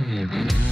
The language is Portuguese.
Hum.